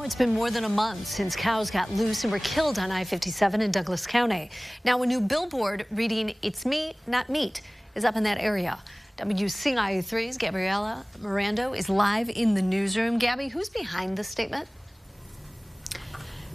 Oh, it's been more than a month since cows got loose and were killed on I-57 in Douglas County. Now a new billboard reading, it's me, not meat, is up in that area. WCIA3's Gabriela Mirando is live in the newsroom. Gabby, who's behind this statement?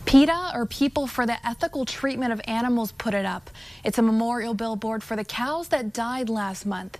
PETA, or People for the Ethical Treatment of Animals, put it up. It's a memorial billboard for the cows that died last month.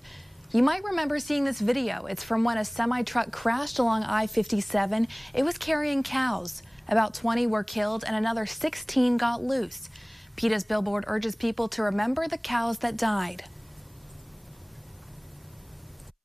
You might remember seeing this video. It's from when a semi-truck crashed along I-57. It was carrying cows. About 20 were killed and another 16 got loose. PETA's billboard urges people to remember the cows that died.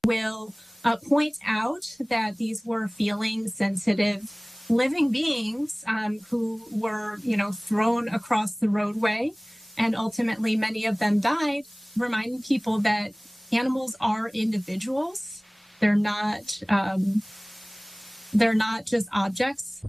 Will uh, point out that these were feeling sensitive living beings um, who were, you know, thrown across the roadway and ultimately many of them died, reminding people that animals are individuals. They're not um, they're not just objects.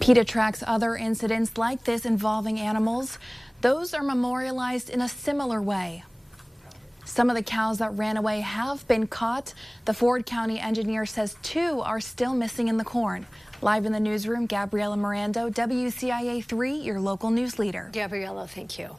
PETA tracks other incidents like this involving animals. Those are memorialized in a similar way. Some of the cows that ran away have been caught. The Ford County engineer says two are still missing in the corn. Live in the newsroom, Gabriela Mirando, WCIA 3, your local news leader. Gabriela, thank you.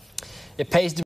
It pays to